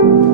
you